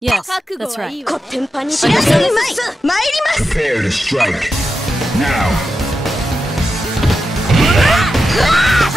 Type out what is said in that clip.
Yes, that's right. Prepare to strike. Now. Ah! Ah!